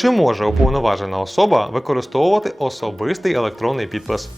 Чи може уповноважена особа використовувати особистий електронний підпис?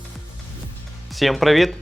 Всім привіт!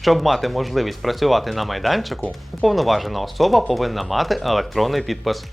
Щоб мати можливість працювати на майданчику, уповноважена особа повинна мати електронний підпис.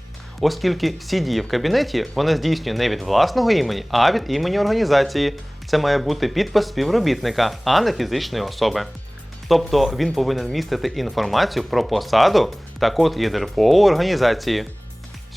Оскільки всі дії в кабінеті вона здійснює не від власного імені, а від імені організації. Це має бути підпис співробітника, а не фізичної особи. Тобто він повинен містити інформацію про посаду та код ЄДРПО організації.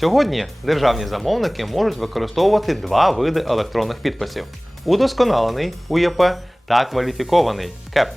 Сьогодні державні замовники можуть використовувати два види електронних підписів: удосконалений УЄП та кваліфікований КЕП.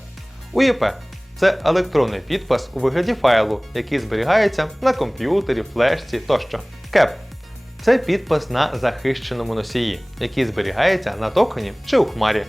УЄП це електронний підпис у вигляді файлу, який зберігається на комп'ютері, флешці тощо. КЕП це підпис на захищеному носії, який зберігається на токені чи у хмарі.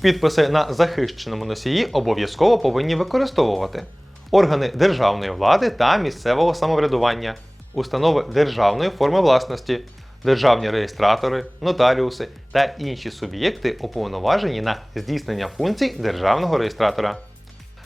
Підписи на захищеному носії обов'язково повинні використовувати органи державної влади та місцевого самоврядування, установи державної форми власності, державні реєстратори, нотаріуси та інші суб'єкти, уповноважені на здійснення функцій державного реєстратора.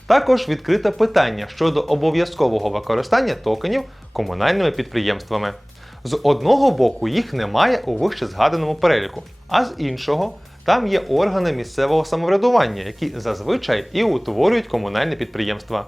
Також відкрите питання щодо обов'язкового використання токенів комунальними підприємствами. З одного боку їх немає у вище згаданому переліку, а з іншого там є органи місцевого самоврядування, які зазвичай і утворюють комунальні підприємства.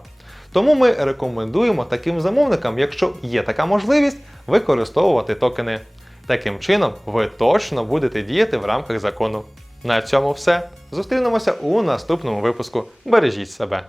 Тому ми рекомендуємо таким замовникам, якщо є така можливість, використовувати токени. Таким чином, ви точно будете діяти в рамках закону. На цьому все. Зустрінемося у наступному випуску. Бережіть себе!